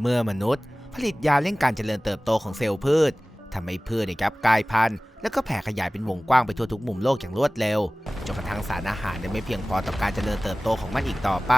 เมื่อมนุษย์ ผลิตยาเร่งการเจริญเติบโตของเซลล์พืชทำให้พืชนะครับกลายพันธุ์ แล้วก็แผ่ขยายเป็นวงกว้างไปทั่วทุกมุมโลกอย่างรวดเร็วจนกระทั่งสารอาหารเนี่ยไม่เพียงพอต่อการเจริญเติบโตของมันอีกต่อไป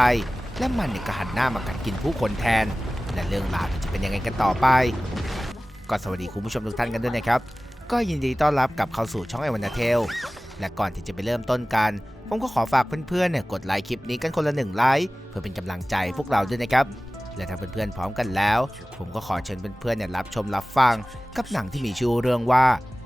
และมันเนี่ยก็หันหน้ามากัดกินผู้คนแทน และเรื่องราวจะเป็นยังไงกันต่อไป ก็สวัสดีคุณผู้ชมทุกท่านกันด้วยนะครับ ก็ยินดีต้อนรับกลับเข้าสู่ช่องไอวันนาเทลและก่อนที่จะไปเริ่มต้นกันผมก็ขอฝากเพื่อนๆเนี่ยกดไลค์คลิปนี้กันคนละหนึ่งไลค์เพื่อเป็นกำลังใจพวกเราด้วยนะครับ และถ้าเพื่อนๆพร้อมกันแล้ว ผมก็ขอเชิญเพื่อนๆเนี่ยรับชมรับฟัง กับหนังที่มีชื่อเรื่องว่า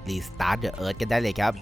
Restart the Earth กันได้เลยครับ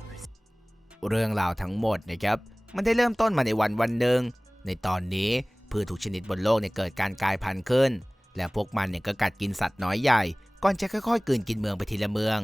เรื่องราวทั้งหมดนะครับมันได้เริ่มต้นมาในวันวันหนึ่งในตอนนี้พืชทุกชนิดบนโลกเนี่ยเกิดการกลายพันธุ์ขึ้น และพวกมันเนี่ยก็กัดกินสัตว์น้อยใหญ่ ก่อนจะค่อยๆกืนกินเมืองไปทีละเมือง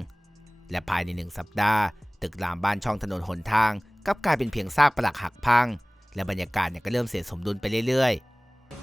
และภายในหนึ่งสัปดาห์ ตึกรามบ้านช่องถนนหนทางกลับกลายเป็นเพียงซากปรักหักพัง และบรรยากาศเนี่ยก็เริ่มเสียสมดุลไปเรื่อยๆ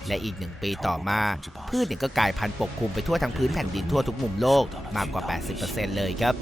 และอีกหนึ่งปีต่อมา พืชเนี่ยก็กลายพันธุ์ปกคลุมไปทั่วทั้งพื้นแผ่นดินทั่วทุกมุมโลกมากกว่า 80%เลยครับ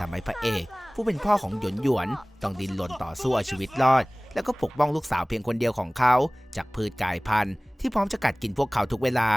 ทำให้พระเอก ผู้เป็นพ่อของหยวนหยวนต้องดิ้นรนต่อสู้เอาชีวิตรอด แล้วก็ปกป้องลูกสาวเพียงคนเดียวของเขา จากพืชกลายพันธุ์ที่พร้อมจะกัดกินพวกเขาทุกเวลา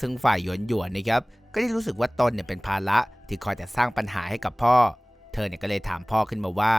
ซึ่งฝ่ายหยวนหยวนนะครับก็ได้รู้สึกว่าตนเนี่ยเป็นภาระที่คอยแต่สร้างปัญหาให้กับพ่อ เธอเนี่ยก็เลยถามพ่อขึ้นมาว่า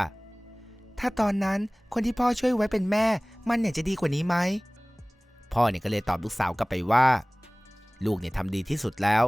ถ้าตอนนั้นคนที่พ่อช่วยไว้เป็นแม่ มันเนี่ยจะดีกว่านี้ไหม พ่อเนี่ยก็เลยตอบลูกสาวกลับไปว่า ลูกเนี่ยทำดีที่สุดแล้ว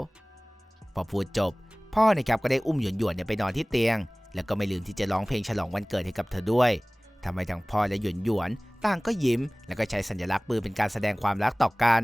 พอพูดจบ พ่อเนี่ยครับก็ได้อุ้มหยวนหยวนเนี่ยไปนอนที่เตียง แล้วก็ไม่ลืมที่จะร้องเพลงฉลองวันเกิดให้กับเธอด้วยทำให้ทั้งพ่อและหยวนหยวนต่างก็ยิ้ม แล้วก็ใช้สัญลักษณ์มือเป็นการแสดงความรักต่อกัน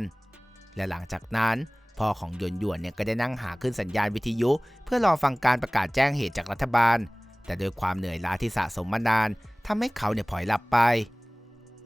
และหลังจากนั้นพ่อของหยวนหยวนเนี่ยก็ได้นั่งหาขึ้นสัญญาณวิทยุ เพื่อรอฟังการประกาศแจ้งเหตุจากรัฐบาล แต่ด้วยความเหนื่อยล้าที่สะสมมานานทำให้เขาเนี่ยพลอยหลับไป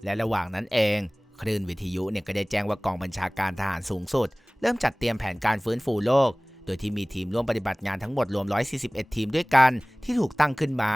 และระหว่างนั้นเอง คลื่นวิทยุเนี่ยก็ได้แจ้งว่ากองบัญชาการทหารสูงสุด เริ่มจัดเตรียมแผนการฟื้นฟูโลก โดยที่มีทีมร่วมปฏิบัติงานทั้งหมดรวม 141 ทีมด้วยกันที่ถูกตั้งขึ้นมา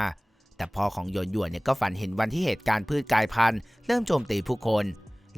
แต่พ่อของหยวนหยวนเนี่ยก็ฝันเห็นวันที่เหตุการณ์พืชกลายพันธุ์เริ่มโจมตีผู้คน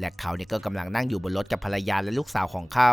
และเขาเนี่ยก็กำลังนั่งอยู่บนรถกับภรรยาและลูกสาวของเขา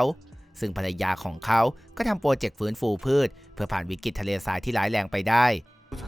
ซึ่งภรรยาของเขาก็ทำโปรเจกต์ฟื้นฟูพืช เพื่อผ่านวิกฤตทะเลทรายที่ร้ายแรงไปได้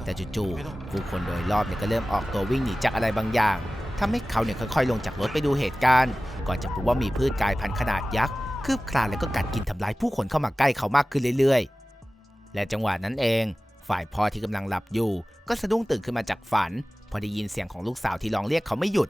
แต่จู่ๆผู้คนโดยรอบเนี่ยก็เริ่มออกตัววิ่งหนีจากอะไรบางอย่าง ทำให้เขาเนี่ยค่อยๆ ลงจากรถไปดูเหตุการณ์ ก่อนจะพบว่ามีพืชกายพันธุ์ขนาดยักษ์คืบคลานแล้วก็กัดกินทำลายผู้คนเข้ามาใกล้เขามากขึ้นเรื่อยๆ และจังหวะนั้นเอง ฝ่ายพ่อที่กำลังหลับอยู่ ก็สะดุ้งตื่นขึ้นมาจากฝัน พอได้ยินเสียงของลูกสาวที่ร้องเรียกเขาไม่หยุด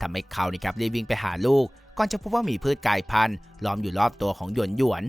ทำให้เขานี่ครับรีบวิ่งไปหาลูก ก่อนจะพบว่ามีพืชกายพันธุ์ล้อมอยู่รอบตัวของหยวนหยวน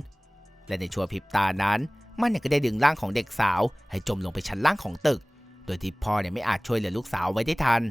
และในชั่วพริบตานั้นมันเนี่ยก็ได้ดึงร่างของเด็กสาว ให้จมลงไปชั้นล่างของตึก โดยที่พ่อเนี่ยไม่อาจช่วยเหลือลูกสาวไว้ได้ทัน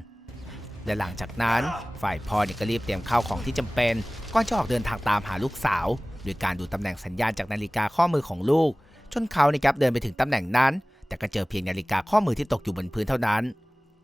และหลังจากนั้นฝ่ายพ่อเนี่ยก็รีบเตรียมข้าวของที่จำเป็นก่อนจะออกเดินทางตามหาลูกสาว โดยการดูตำแหน่งสัญญาณจากนาฬิกาข้อมือของลูก จนเขาเนี่ยครับเดินไปถึงตำแหน่งนั้น แต่ก็เจอเพียงนาฬิกาข้อมือที่ตกอยู่บนพื้นเท่านั้น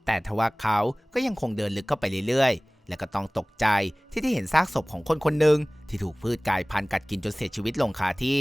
แต่ทว่าเขาก็ยังคงเดินลึกเข้าไปเรื่อยๆ และก็ต้องตกใจที่ได้เห็นซากศพของคนคนหนึ่งที่ถูกพืชกายพันธุ์กัดกินจนเสียชีวิตลงคาที่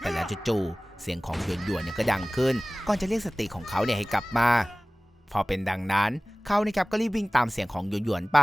แต่แล้วจู่ๆเสียงของหยวนหยวนๆเนี่ยก็ดังขึ้น ก่อนจะเรียกสติของเขาเนี่ยให้กลับมา พอเป็นดังนั้นเขานะครับก็รีบวิ่งตามเสียงของหยวนหยวนๆไป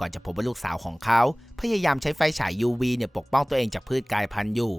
ก่อนจะพบว่าลูกสาวของเขาพยายามใช้ไฟฉาย UV เนี่ยปกป้องตัวเองจากพืชกายพันธุ์อยู่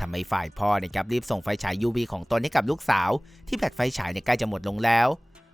ทำให้ฝ่ายพ่อนะครับรีบส่งไฟฉาย UV ของตนให้กับลูกสาว ที่แบตไฟฉายเนี่ยใกล้จะหมดลงแล้ว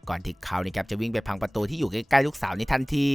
ก่อนที่เขานะครับจะวิ่งไปพังประตูที่อยู่ใกล้ๆลูกสาวในทันที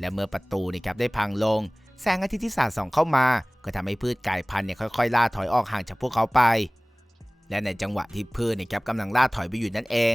และเมื่อประตูนะครับได้พังลง แสงอาทิตย์ที่สาดส่องเข้ามา ก็ทำให้พืชกายพันธุ์เนี่ยค่อยๆล่าถอยออกห่างจากพวกเขาไป และในจังหวะที่พืชนะครับกำลังล่าถอยไปอยู่นั่นเอง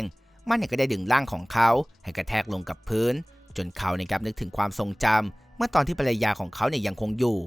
มันเนี่ยก็ได้ดึงร่างของเขาให้กระแทกลงกับพื้น จนเขาเนี่ยครับนึกถึงความทรงจำเมื่อตอนที่ภรรยาของเขาเนี่ยยังคงอยู่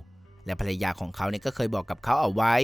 และภรรยาของเขาเนี่ยก็เคยบอกกับเขาเอาไว้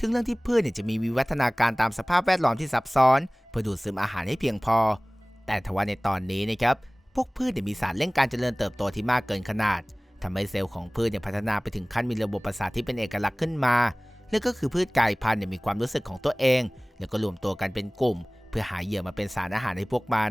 ถึงเรื่องที่พืชเนี่ยจะมีวิวัฒนาการตามสภาพแวดล้อมที่ซับซ้อน เพื่อดูดซึมอาหารให้เพียงพอ แต่ทว่าในตอนนี้นะครับพวกพืชเนี่ยมีสารเร่งการเจริญเติบโตที่มากเกินขนาดทำให้เซลล์ของพืชเนี่ยพัฒนาไปถึงขั้นมีระบบประสาทที่เป็นเอกลักษณ์ขึ้นมาและก็คือพืชกลายพันธุ์เนี่ยมีความรู้สึกของตัวเอง แล้วก็รวมตัวกันเป็นกลุ่ม พื่อหาเหยื่อมาเป็นสารอาหารให้พวกมัน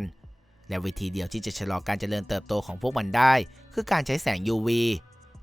และวิธีเดียวที่จะชะลอการเจริญเติบโตของพวกมันได้ คือการใช้แสง UV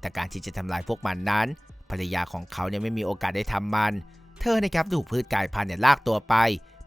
แต่การที่จะทำลายพวกมันนั้น ภรรยาของเขาเนี่ยไม่มีโอกาสได้ทำมัน เธอนะครับถูกพืชกายพันธุ์เนี่ยลากตัวไป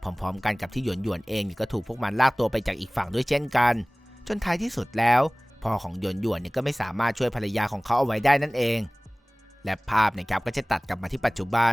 พร้อมๆ กันกับที่หยวนหยวนเองก็ถูกพวกมันลากตัวไปจากอีกฝั่งด้วยเช่นกัน จนท้ายที่สุดแล้วพ่อของหยวนหยวนเนี่ยก็ไม่สามารถช่วยภรรยาของเขาเอาไว้ได้นั่นเอง และภาพนะครับก็จะตัดกลับมาที่ปัจจุบัน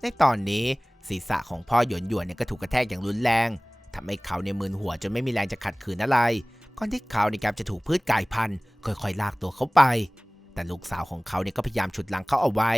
ในตอนนี้ ศีรษะของพ่อหยวนหยวนเนี่ยก็ถูกกระแทกอย่างรุนแรงทำให้เขาเนี่ยมึนหัวจนไม่มีแรงจะขัดขืนอะไร ก่อนที่เขาเนี่ยครับจะถูกพืชกายพันธุ์ค่อยๆ ลากตัวเขาไป แต่ลูกสาวของเขาเนี่ยก็พยายามฉุดลังเขาเอาไว้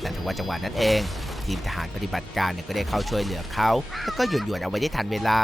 แต่ทว่าจังหวะนั้นเอง ทีมทหารปฏิบัติการเนี่ยก็ได้เข้าช่วยเหลือเขาแล้วก็หยุดหยวนเอาไว้ได้ทันเวลา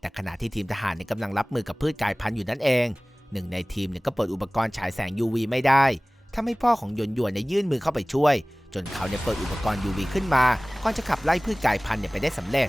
แต่ขณะที่ทีมทหารเนี่ยกำลังรับมือกับพืชกายพันธุ์อยู่นั่นเอง หนึ่งในทีมเนี่ยก็เปิดอุปกรณ์ฉายแสง UV ไม่ได้ ทำให้พ่อของหยวนหยวนเนี่ยยื่นมือเข้าไปช่วย จนเขาเนี่ยเปิดอุปกรณ์ UV ขึ้นมา ก่อนจะขับไล่พืชกลายพันธุ์เนี่ยไปได้สำเร็จ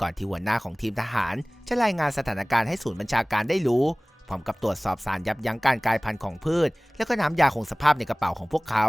ก่อนที่หัวหน้าของทีมทหาร จะรายงานสถานการณ์ให้ศูนย์บัญชาการได้รู้พร้อมกับตรวจสอบสารยับยั้งการกลายพันธุ์ของพืช แล้วก็น้ำยาคงสภาพในกระเป๋าของพวกเขา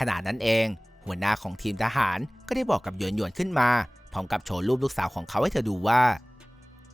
ขณะนั้นเอง หัวหน้าของทีมทหารก็ได้บอกกับหยวนหยวนขึ้นมา พร้อมกับโชว์รูปลูกสาวของเขาให้เธอดูว่า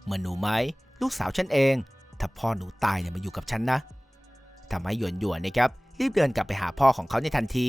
เมือนหนูไหมลูกสาวฉันเอง ถ้าพ่อหนูตายเนี่ยมาอยู่กับฉันนะทำให้หยวนหยวนนะครับ รีบเดินกลับไปหาพ่อของเขาในทันที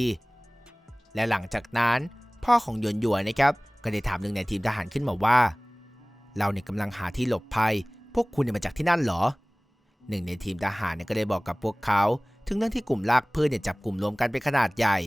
และหลังจากนั้นพ่อของหยวนหยวนนะครับ ก็ได้ถามหนึ่งในทีมทหารขึ้นมาว่า เราเนี่ยกำลังหาที่หลบภัย พวกคุณเนี่ยมาจากที่นั่นเหรอ หนึ่งในทีมทหารเนี่ยก็ได้บอกกับพวกเขา ถึงเรื่องที่กลุ่มลากพืชเนี่ยจับกลุ่มรวมกันเป็นขนาดใหญ่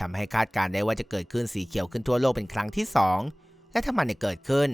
ทำให้คาดการณ์ได้ว่าจะเกิดขึ้นสีเขียวขึ้นทั่วโลกเป็นครั้งที่ 2 และถ้ามันเนี่ยเกิดขึ้น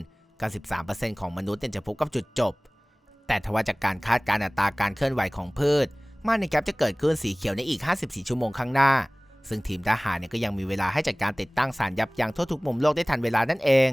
93%ของมนุษย์เนี่ยจะพบกับจุดจบ แต่ทว่าจากการคาดการณ์อัตราการเคลื่อนไหวของพืช มันนะครับจะเกิดขึ้นสีเขียวในอีก 54 ชั่วโมงข้างหน้า ซึ่งทีมทหารเนี่ยก็ยังมีเวลาให้จัดการติดตั้งสารยับยั้งทั่วทุกมุมโลกได้ทันเวลานั่นเอง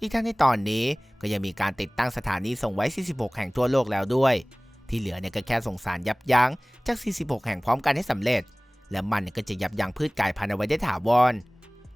อีกทั้งในตอนนี้ก็ยังมีการติดตั้งสถานีส่งไว้ 46 แห่งทั่วโลกแล้วด้วย ที่เหลือเนี่ยก็แค่ส่งสารยับยั้งจาก 46 แห่งพร้อมกันให้สำเร็จ และมันเนี่ยก็จะยับยั้งพืชกายพันธุ์เอาไว้ได้ถาวร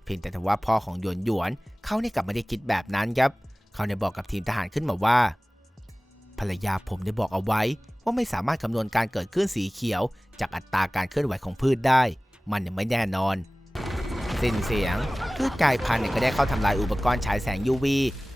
เพียงแต่ทว่าพ่อของหยวนหยวนเขาเนี่ยกลับไม่ได้คิดแบบนั้นครับ เขาเนี่ยบอกกับทีมทหารขึ้นมาว่า ภรรยาผมได้บอกเอาไว้ ว่าไม่สามารถคำนวณการเกิดขึ้นสีเขียว จากอัตราการเคลื่อนไหวของพืชได้ มันเนี่ยไม่แน่นอน สิ้นเสียงพืชกายพันธุ์ก็ได้เข้าทำลายอุปกรณ์ฉายแสง UV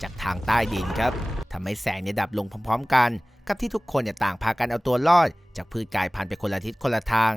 จากทางใต้ดินครับทำให้แสงเนี่ยดับลงพร้อม ๆ กัน กับที่ทุกคนเนี่ยต่างพากันเอาตัวรอด จากพืชกายพันธุ์ไปคนละทิศคนละทาง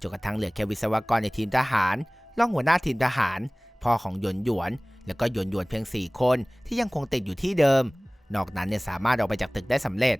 จนกระทั่งเหลือแค่วิศวกรในทีมทหารรองหัวหน้าทีมทหารพ่อของหยวนหยวน แล้วก็หยวนหยวนเพียง 4 คนที่ยังคงติดอยู่ที่เดิม นอกนั้นเนี่ยสามารถออกไปจากตึกได้สำเร็จ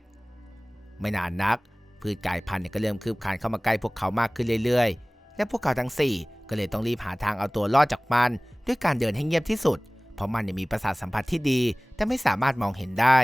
ไม่นานนัก พืชกายพันธุ์เนี่ยก็เริ่มคืบคลานเข้ามาใกล้พวกเขามากขึ้นเรื่อยๆ และพวกเขาทั้ง 4 ก็เลยต้องรีบหาทางเอาตัวรอดจากมัน ด้วยการเดินให้เงียบที่สุด เพราะมันเนี่ยมีประสาทสัมผัสที่ดี แต่ไม่สามารถมองเห็นได้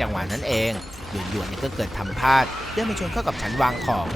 จังหวะนั้นเองหยวนหยวนเนี่ยก็เกิดทำพลาดเลื่อนมาชนเข้ากับชั้นวางของ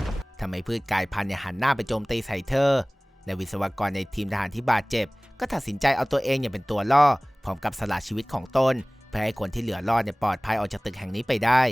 ทำให้พืชกายพันธุ์เนี่ยหันหน้าไปโจมตีใส่เธอและวิศวกรในทีมทหารที่บาดเจ็บ ก็ตัดสินใจเอาตัวเองอย่างเป็นตัวล่อพร้อมกับสละชีวิตของตน พื่อให้คนที่เหลือรอดเนี่ยปลอดภัยออกจากตึกแห่งนี้ไปได้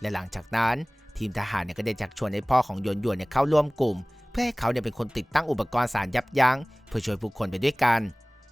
และหลังจากนั้น ทีมทหารเนี่ยก็ได้ชักชวนให้พ่อของหยวนหยวนเนี่ยเข้าร่วมกลุ่ม เพื่อให้เขาเนี่ยเป็นคนติดตั้งอุปกรณ์สารยับยั้งเพื่อช่วยผู้คนไปด้วยกัน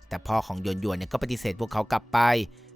แต่พ่อของหยวนหยวนเนี่ยก็ปฏิเสธพวกเขากลับไป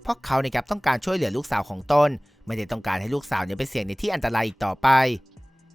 เพราะเขาเนี่ยครับต้องการช่วยเหลือลูกสาวของตนไม่ได้ต้องการให้ลูกสาวเนี่ยไปเสี่ยงในที่อันตรายอีกต่อไป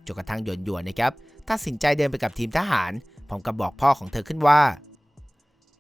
จนกระทั่งหยวนหยวนนะครับตัดสินใจเดินไปกับทีมทหารพร้อมกับบอกพ่อของเธอขึ้นว่า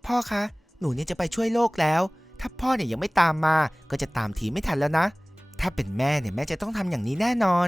พ่อคะ หนูเนี่ยจะไปช่วยโลกแล้ว ถ้าพ่อเนี่ยยังไม่ตามมา ก็จะตามทีไม่ทันแล้วนะ ถ้าเป็นแม่เนี่ยแม่จะต้องทำอย่างนี้แน่นอน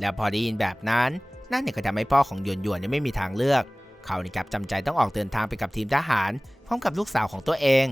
แล้วพอได้ยินแบบนั้น นั่นเนี่ยก็ทำให้พ่อของหยวนหยวนเนี่ยไม่มีทางเลือก เขาเนี่ยครับจำใจต้องออกเดินทางไปกับทีมทหาร พร้อมกับลูกสาวของตัวเอง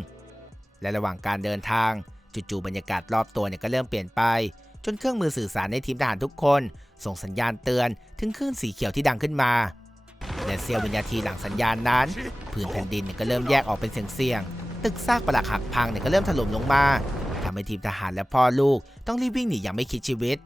และระหว่างการเดินทาง จู่ๆบรรยากาศรอบตัวเนี่ยก็เริ่มเปลี่ยนไปจนเครื่องมือสื่อสารในทีมทหารทุกคน ส่งสัญญาณเตือนถึงคลื่นสีเขียวที่ดังขึ้นมาและเสี้ยววินาทีหลังสัญญาณนั้นพื้นแผ่นดินเนี่ยก็เริ่มแยกออกเป็นเสียง ตึกซากปรักหักพังเนี่ยก็เริ่มถล่มลงมาทำให้ทีมทหารและพ่อลูกต้องรีบวิ่งหนีอย่างไม่คิดชีวิต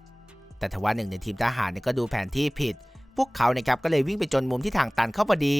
แต่ทว่าหนึ่งในทีมทหารเนี่ยก็ดูแผนที่ผิด พวกเขานะครับก็เลยวิ่งไปจนมุมที่ทางตันเข้าพอดี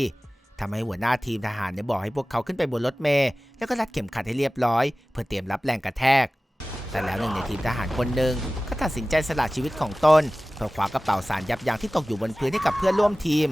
ทำให้หัวหน้าทีมทหารเนี่ยบอกให้พวกเขาขึ้นไปบนรถเมล์แล้วก็รัดเข็มขัดให้เรียบร้อย เพื่อเตรียมรับแรงกระแทก แต่แล้วหนึ่งในทีมทหารคนหนึ่งก็ตัดสินใจสละชีวิตของตนเพื่อคว้ากระเป๋าสารยับยั้งที่ตกอยู่บนพื้นให้กับเพื่อนร่วมทีม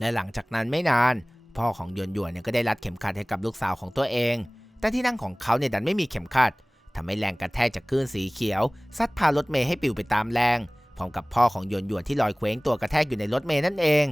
และหลังจากนั้นไม่นาน พ่อของหยวนหยวนเนี่ยก็ได้รัดเข็มขัดให้กับลูกสาวของตัวเอง แต่ที่นั่งของเขาเนี่ยดันไม่มีเข็มขัดทำให้แรงกระแทกจากคลื่นสีเขียวซัดพารถเมย์ให้ปลิวไปตามแรงพร้อมกับพ่อของหยวนหยวนที่ลอยเคว้งตัวกระแทกอยู่ในรถเมย์นั่นเอง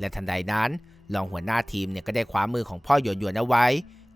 และทันใดนั้นรองหัวหน้าทีมเนี่ยก็ได้คว้ามือของพ่อหยวนหยวนเอาไว้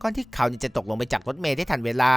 ก่อนที่เขาจะตกลงไปจากรถเมล์ได้ทันเวลา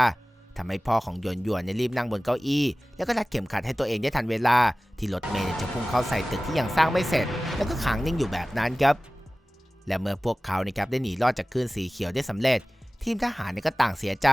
ทำให้พ่อของหยวนหยวนเนี่ยรีบนั่งบนเก้าอี้ แล้วก็รัดเข็มขัดให้ตัวเองได้ทันเวลา ที่รถเมล์จะพุ่งเข้าใส่ตึกที่ยังสร้างไม่เสร็จ แล้วก็ขังนิ่งอยู่แบบนั้นครับ และเมื่อพวกเขานะครับได้หนีรอดจากคลื่นสีเขียวได้สำเร็จ ทีมทหารก็ต่างเสียใจ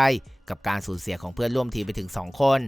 กับการสูญเสียของเพื่อนร่วมทีมไปถึง 2 คน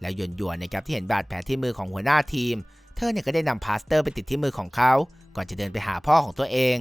แล้วหยวนหยวนนะครับที่เห็นบาดแผลที่มือของหัวหน้าทีม เธอเนี่ยก็ได้นำพลาสเตอร์ไปติดที่มือของเขา ก่อนจะเดินไปหาพ่อของตัวเอง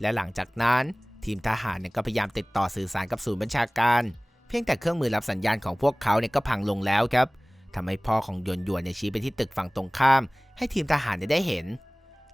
และหลังจากนั้น ทีมทหารเนี่ยก็พยายามติดต่อสื่อสารกับศูนย์บัญชาการ เพียงแต่เครื่องมือรับสัญญาณของพวกเขาเนี่ยก็พังลงแล้วครับทำให้พ่อของหยวนหยวนเนี่ยชี้ไปที่ตึกฝั่งตรงข้าม ให้ทีมทหารได้เห็น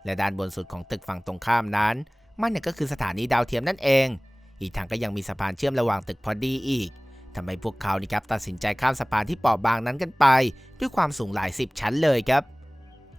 และด้านบนสุดของตึกฝั่งตรงข้ามนั้น มันเนี่ยก็คือสถานีดาวเทียมนั่นเอง อีกทางก็ยังมีสะพานเชื่อมระหว่างตึกพอดีอีกทำให้พวกเขานี่ครับตัดสินใจข้ามสะพานที่เปราะบางนั้นกันไป ด้วยความสูงหลายสิบชั้นเลยครับ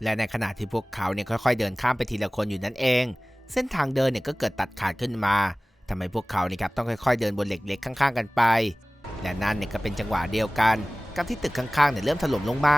และในขณะที่พวกเขาเนี่ยค่อยๆเดินข้ามไปทีละคนอยู่นั่นเอง เส้นทางเดินเนี่ยก็เกิดตัดขาดขึ้นมาทำให้พวกเขานี่ครับต้องค่อย ๆ เดินบนเหล็กเล็กข้างๆกันไป และนั่นเนี่ยก็เป็นจังหวะเดียวกัน กับที่ตึกข้างๆเนี่ยเริ่มถล่มลงมา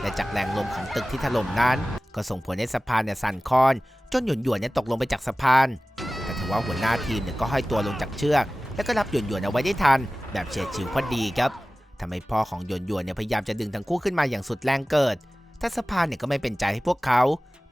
และจากแรงลมของตึกที่ถล่มนั้น ก็ส่งผลให้สะพานเนี่ยสั่นคลอน จนหยวนหยวนเนี่ยตกลงไปจากสะพาน แต่ถือว่าหัวหน้าทีมเนี่ยก็ห้อยตัวลงจากเชือก แล้วก็รับหยวนหยวนเอาไว้ได้ทัน แบบเฉียดฉิวพอดีครับทำให้พ่อของหยวนหยวนเนี่ยพยายามจะดึงทั้งคู่ขึ้นมาอย่างสุดแรงเกิด แต่สะพานเนี่ยก็ไม่เป็นใจให้พวกเขา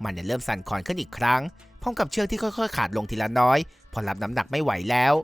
มันเนี่ยเริ่มสั่นคลอนขึ้นอีกครั้ง พร้อมกับเชือกที่ค่อยๆ ขาดลงทีละน้อย พอรับน้ำหนักไม่ไหวแล้ว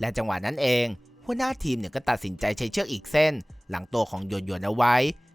และจังหวะนั้นเองหัวหน้าทีมเนี่ยก็ตัดสินใจใช้เชือกอีกเส้น หลังตัวของหยวนหยวนเอาไว้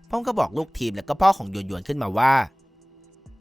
พร้อมกับอกลูกทีมและก็พ่อของหยวนหยวนขึ้นมาว่า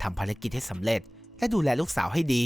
ทำภารกิจให้สำเร็จ และดูแลลูกสาวให้ดี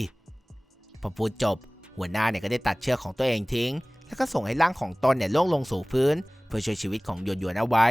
พอพูดจบ หัวหน้าเนี่ยก็ได้ตัดเชือกของตัวเองทิ้ง แล้วก็ส่งให้ร่างของตนเนี่ยล่วงลงสู่พื้น เพื่อช่วยชีวิตของหยวนหยวนเอาไว้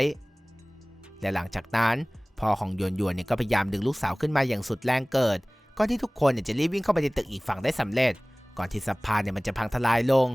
และหลังจากนั้นพ่อของหยวนหยวนเนี่ยก็พยายามดึงลูกสาวขึ้นมาอย่างสุดแรงเกิดก่อนที่ทุกคนเนี่ยจะรีบวิ่งเข้าไปในตึกอีกฝั่งได้สำเร็จ ก่อนที่สะพานเนี่ยมันจะพังทลายลง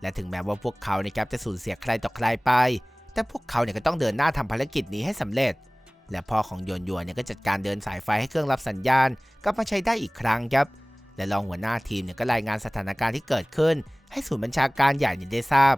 และถึงแม้ว่าพวกเขาเนี่ยครับจะสูญเสียใครต่อใครไป แต่พวกเขาเนี่ยก็ต้องเดินหน้าทำภารกิจนี้ให้สำเร็จ และพ่อของหยวนหยวนเนี่ยก็จัดการเดินสายไฟให้เครื่องรับสัญญาณกลับมาใช้ได้อีกครั้งครับ และรองหัวหน้าทีมเนี่ยก็รายงานสถานการณ์ที่เกิดขึ้น ให้ศูนย์บัญชาการใหญ่เนี่ยได้ทราบ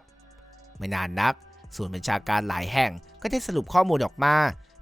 ไม่นานนัก ศูนย์บัญชาการหลายแห่งก็ได้สรุปข้อมูลออกมา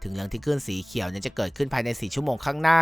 ถึงเรื่องที่คลื่นสีเขียวเนี่ยจะเกิดขึ้นภายใน 4 ชั่วโมงข้างหน้า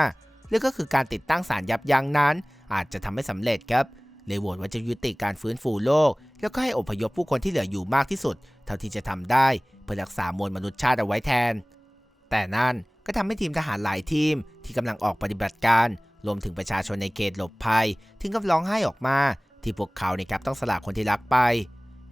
หรือก็คือการติดตั้งสารยับยั้งนั้น อาจจะทำให้สำเร็จครับเลยโหวตว่าจะยุติการฟื้นฟูโลก แล้วก็ให้อพยพผู้คนที่เหลืออยู่มากที่สุด เท่าที่จะทำได้ เพื่อรักษามวลมนุษยชาติเอาไว้แทน แต่นั่นก็ทำให้ทีมทหารหลายทีมที่กำลังออกปฏิบัติการ รวมถึงประชาชนในเขตหลบภัย ถึงกับร้องไห้ออกมาที่พวกเขาเนี่ยครับต้องสละคนที่รักไป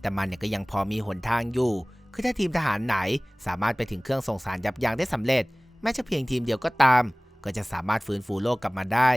แต่มันเนี่ยก็ยังพอมีหนทางอยู่ คือถ้าทีมทหารไหนสามารถไปถึงเครื่องส่งสารยับยั้งได้สำเร็จ แม้จะเพียงทีมเดียวก็ตาม ก็จะสามารถฟื้นฟูโลกกลับมาได้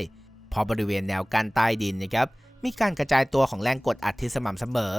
พอบริเวณแนวกันใต้ดินนะครับ มีการกระจายตัวของแรงกดอัดที่สม่ำเสมอ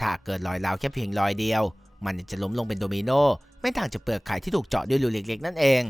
ถ้าเกิดรอยร้าวแค่เพียงรอยเดียว มันจะล้มลงเป็นโดมิโน ไม่ต่างจากเปลือกไข่ที่ถูกเจาะด้วยรูเล็กๆ นั่นเอง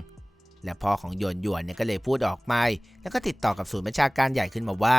และพ่อของหยวนหยวนเนี่ยก็เลยพูดออกมาแล้วก็ติดต่อกับศูนย์บัญชาการใหญ่ขึ้นมาว่า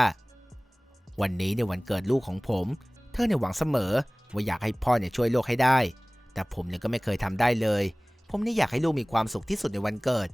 วันนี้ในวันเกิดลูกของผม เธอเนี่ยหวังเสมอ ว่าอยากให้พ่อเนี่ยช่วยโลกให้ได้ แต่ผมเนี่ยก็ไม่เคยทำได้เลย ผมนี่อยากให้ลูกมีความสุขที่สุดในวันเกิด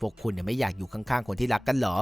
พวกคุณเนี่ยไม่อยากอยู่ข้างๆคนที่รักกันเหรอ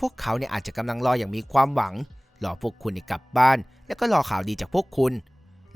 พวกเขาเนี่ยอาจจะกำลังรออย่างมีความหวังรอพวกคุณเนี่ยกลับบ้าน แล้วก็รอข่าวดีจากพวกคุณ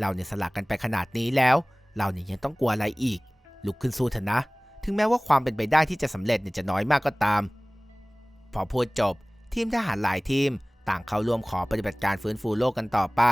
เราเนี่ยสลักกันไปขนาดนี้แล้ว เราเนี่ยยังต้องกลัวอะไรอีก ลุกขึ้นสู้เถอะนะ ถึงแม้ว่าความเป็นไปได้ที่จะสำเร็จเนี่ยจะน้อยมากก็ตาม พอพูดจบ ทีมทหารหลายทีม ต่างเข้าร่วมขอปฏิบัติการฟื้นฟูโลกกันต่อไป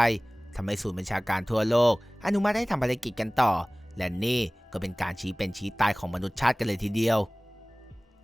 ทำให้ศูนย์บัญชาการทั่วโลก อนุมัติให้ทำภารกิจกันต่อ และนี่ก็เป็นการชี้เป็นชี้ตายของมนุษยชาติกันเลยทีเดียว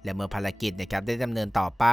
และเมื่อภารกิจนะครับได้ดำเนินต่อไป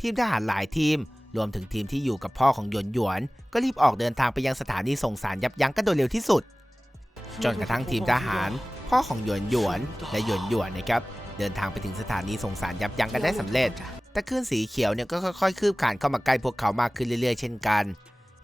ทีมทหารหลายทีม รวมถึงทีมที่อยู่กับพ่อของหยวนหยวน ก็รีบออกเดินทางไปยังสถานีส่งสารยับยั้งกันโดยเร็วที่สุดจนกระทั่งทีมทหาร พ่อของหยวนหยวนและหยวนหยวนนะครับเดินทางไปถึงสถานีส่งสารยับยั้งกันได้สำเร็จแต่คลื่นสีเขียวเนี่ยก็ค่อยๆคืบคลานเข้ามาใกล้พวกเขามากขึ้นเรื่อยๆ เช่นกัน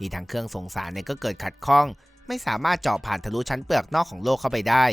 อีกทั้งเครื่องส่งสารเนี่ยก็เกิดขัดข้อง ไม่สามารถเจาะผ่านทะลุชั้นเปลือกนอกของโลกเข้าไปได้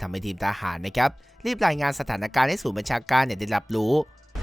ทำให้ทีมทหารนะครับรีบรายงานสถานการณ์ให้ศูนย์บัญชาการเนี่ยได้รับรู้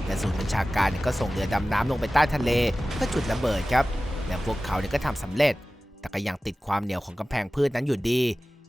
และศูนย์บัญชาการเนี่ยก็ส่งเรือดำน้ำลงไปใต้ทะเลเพื่อจุดระเบิดครับและพวกเขาเนี่ยก็ทำสำเร็จ แต่ก็ยังติดความเหนียวของกำแพงพืชนั้นอยู่ดี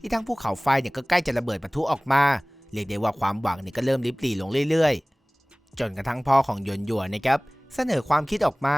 ที่ทั้งภูเขาไฟเนี่ยก็ใกล้จะระเบิดปะทุออกมา เรียกได้ว่าความหวังเนี่ยก็เริ่มลิบหลีลงเรื่อยๆ จนกระทั่งพ่อของหยวนหยวนนะครับเสนอความคิดออกมา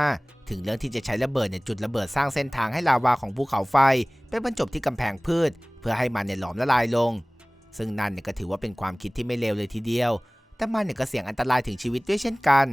ถึงเรื่องที่จะใช้ระเบิดเนี่ยจุดระเบิดสร้างเส้นทางให้ลาวาของภูเขาไฟไปบรรจบที่กำแพงพืช เพื่อให้มันเนี่ยหลอมละลายลง ซึ่งนั่นเนี่ยก็ถือว่าเป็นความคิดที่ไม่เลวเลยทีเดียว แต่มันเนี่ยก็เสี่ยงอันตรายถึงชีวิตด้วยเช่นกัน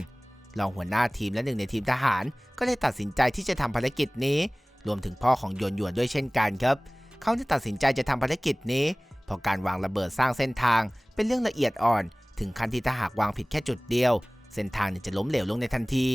รองหัวหน้าทีมและหนึ่งในทีมทหาร ก็เลยตัดสินใจที่จะทำภารกิจนี้ รวมถึงพ่อของหยวนหยวนด้วยเช่นกันครับ เขาได้ตัดสินใจจะทำภารกิจนี้ เพราะการวางระเบิดสร้างเส้นทาง เป็นเรื่องละเอียดอ่อน ถึงขั้นที่ถ้าหากวางผิดแค่จุดเดียว เส้นทางนี่จะล้มเหลวลงในทันที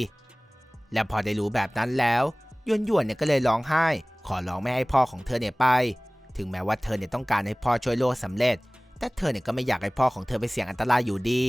และพอได้รู้แบบนั้นแล้วยวนยวนเนี่ยก็เลยร้องไห้ ขอร้องไม่ให้พ่อของเธอเนี่ยไป ถึงแม้ว่าเธอเนี่ยต้องการให้พ่อช่วยโลกสำเร็จ แต่เธอเนี่ยก็ไม่อยากให้พ่อของเธอไปเสี่ยงอันตรายอยู่ดี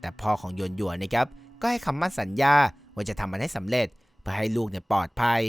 แต่พ่อของยวนยวนนะครับก็ให้คำมั่นสัญญาว่าจะทำมันให้สำเร็จเพื่อให้ลูกเนี่ยปลอดภัย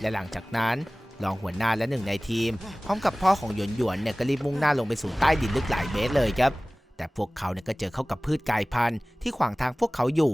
และหลังจากนั้น รองหัวหน้าและหนึ่งในทีม พร้อมกับพ่อของหยวนหยวนเนี่ยก็รีบมุ่งหน้าลงไปสู่ใต้ดินลึกหลายเมตรเลยครับ แต่พวกเขาเนี่ยก็เจอเข้ากับพืชกายพันธุ์ที่ขวางทางพวกเขาอยู่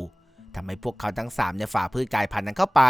ทำให้พวกเขาทั้งสามเนี่ยฝ่าพืชกายพันธุ์นั้นเข้าไป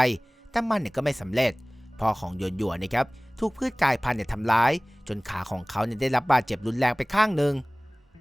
แต่มันเนี่ยก็ไม่สำเร็จ พ่อของหยวนหยวนนะครับถูกพืชกายพันธุ์เนี่ยทำร้าย จนขาของเขาเนี่ยได้รับบาดเจ็บรุนแรงไปข้างหนึ่ง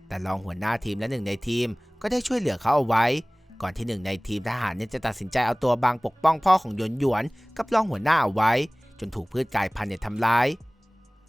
แต่รองหัวหน้าทีมและหนึ่งในทีม ก็ได้ช่วยเหลือเขาเอาไว้ ก่อนที่หนึ่งในทีมทหารเนี่ยจะตัดสินใจเอาตัวบางปกป้องพ่อของหยวนหยวนกับรองหัวหน้าเอาไว้ จนถูกพืชกลายพันธุ์เนี่ยทำร้าย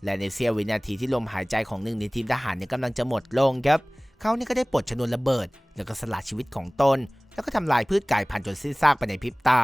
และในเสี้ยววินาทีที่ลมหายใจของหนึ่งในทีมทหารเนี่ยกำลังจะหมดลงครับเขานี่ก็ได้ปลดชนวนระเบิด แล้วก็สละชีวิตของตน แล้วก็ทำลายพืชกลายพันธุ์จนสิ้นซากไปในพริบตา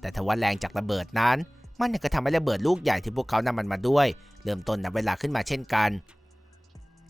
แต่ทว่าแรงจากระเบิดนั้น มันเนี่ยก็ทำให้ระเบิดลูกใหญ่ที่พวกเขานำมันมาด้วย เริ่มต้นนับเวลาขึ้นมาเช่นกัน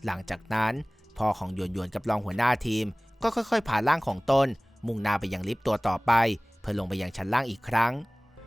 หลังจากนั้นพ่อของหยวนหยวนกับรองหัวหน้าทีม ก็ค่อยๆผ่าร่างของตน มุ่งหน้าไปยังลิฟต์ตัวต่อไป เพื่อลงไปยังชั้นล่างอีกครั้ง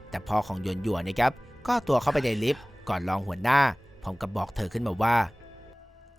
แต่พ่อของหยวนหยวนนะครับ ก็ตัวเข้าไปในลิฟต์ก่อนรองหัวหน้าพร้อมกับบอกเธอขึ้นมาว่า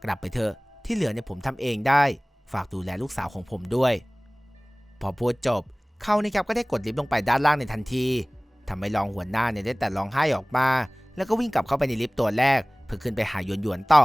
กลับไปเถอะที่เหลือเนี่ยผมทำเองได้ ฝากดูแลลูกสาวของผมด้วย พอพูดจบเขานะครับก็ได้กดลิฟต์ลงไปด้านล่างในทันทีทำให้รองหัวหน้าเนี่ยได้แต่ร้องไห้ออกมา แล้วก็วิ่งกลับเข้าไปในลิฟต์ตัวแรก เพื่อขึ้นไปหาหยวนหยวนต่อ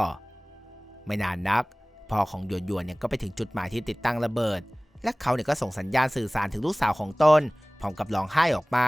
ไม่นานนักพ่อของหยวนหยวนเนี่ยก็ไปถึงจุดหมายที่ติดตั้งระเบิด และเขาเนี่ยก็ส่งสัญญาณสื่อสารถึงลูกสาวของตนพร้อมกับร้องไห้ออกมา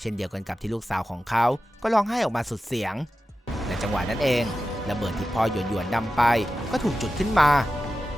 เช่นเดียวกันกับที่ลูกสาวของเขาก็ร้องไห้ออกมาสุดเสียงในจังหวะนั้นเองระเบิดที่พ่อหยวนหยวนนำไปก็ถูกจุดขึ้นมา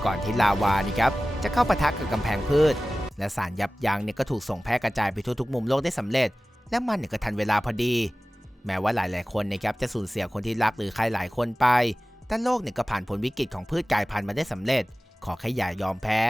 ก่อนที่ลาวานี่ครับจะเข้าปะทะกับกำแพงพืช และสารยับยั้งเนี่ยก็ถูกส่งแพร่กระจายไปทั่วทุกมุมโลกได้สำเร็จ และมันเนี่ยก็ทันเวลาพอดี แม้ว่าหลาย ๆ คนนะครับจะสูญเสียคนที่รักหรือใครหลายคนไป แต่โลกเนี่ยก็ผ่านพ้นวิกฤตของพืชกลายพันธุ์มาได้สำเร็จ ขอแค่อย่ายอมแพ้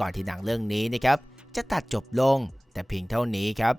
ก่อนที่หนังเรื่องนี้นะครับจะตัดจบลง แต่เพียงเท่านี้ครับ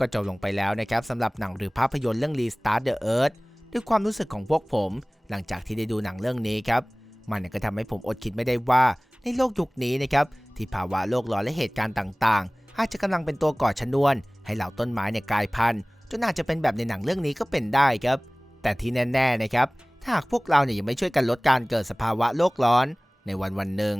ก็จบลงไปแล้วนะครับสำหรับหนังหรือภาพยนตร์เรื่อง Restart the Earth ด้วยความรู้สึกของพวกผม หลังจากที่ได้ดูหนังเรื่องนี้ครับ มันเนี่ยก็ทำให้ผมอดคิดไม่ได้ว่าในโลกยุคนี้นะครับที่ภาวะโลกร้อนและเหตุการณ์ต่างๆ อาจจะกำลังเป็นตัวก่อชนวน ให้เหล่าต้นไม้เนี่ยกลายพันธุ์จนอาจจะเป็นแบบในหนังเรื่องนี้ก็เป็นได้ครับ แต่ที่แน่ๆนะครับถ้าหากพวกเราเนี่ยยังไม่ช่วยกันลดการเกิดสภาวะโลกร้อน ในวันวันหนึ่ง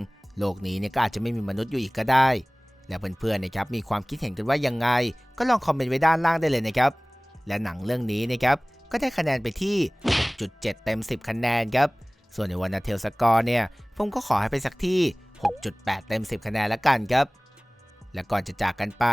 โลกนี้เนี่ยก็อาจจะไม่มีมนุษย์อยู่อีกก็ได้ แล้วเพื่อนๆนะครับมีความคิดเห็นกันว่ายังไง ก็ลองคอมเมนต์ไว้ด้านล่างได้เลยนะครับ และหนังเรื่องนี้นะครับก็ได้คะแนนไปที่ 6.7 เต็ม 10 คะแนนครับ ส่วนในวันนาเทลสกอร์เนี่ย ผมก็ขอให้ไปสักที่ 6.8 เต็ม 10 คะแนนละกันครับ และก่อนจะจากกันไป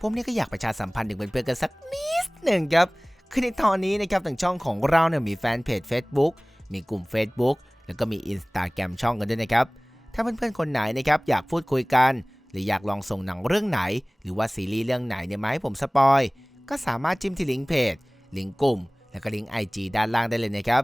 ผมเนี่ยก็อยากประชาสัมพันธ์ถึงเพื่อนๆกันสักนิดหนึ่งครับ คือในตอนนี้นะครับทางช่องของเราเนี่ยมีแฟนเพจ Facebook มีกลุ่ม Facebook แล้วก็มี Instagram ช่องกันด้วยนะครับ ถ้าเพื่อนๆคนไหนนะครับอยากพูดคุยกัน หรืออยากลองส่งหนังเรื่องไหน หรือว่าซีรีส์เรื่องไหนเนี่ยมาให้ผมสปอย ก็สามารถจิ้มที่ลิงก์เพจ ลิงก์กลุ่ม แล้วก็ลิงก์ IG ด้านล่างได้เลยนะครับ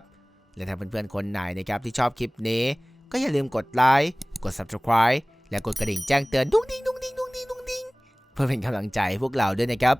และถ้าเพื่อนๆคนไหนนะครับที่ชอบคลิปนี้ ก็อย่าลืมกดไลค์ กด Subscribe และกดกระดิ่งแจ้งเตือนดุ้งดิ้งดุ้งดิ้งดุ้งดิ้งดุ้งดิ้งเพื่อเป็นกำลังใจพวกเราด้วยนะครับ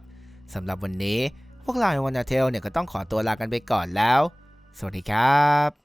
สำหรับวันนี้ พวกเราในวันนาเทลเนี่ยก็ต้องขอตัวลากันไปก่อนแล้ว สวัสดีครับ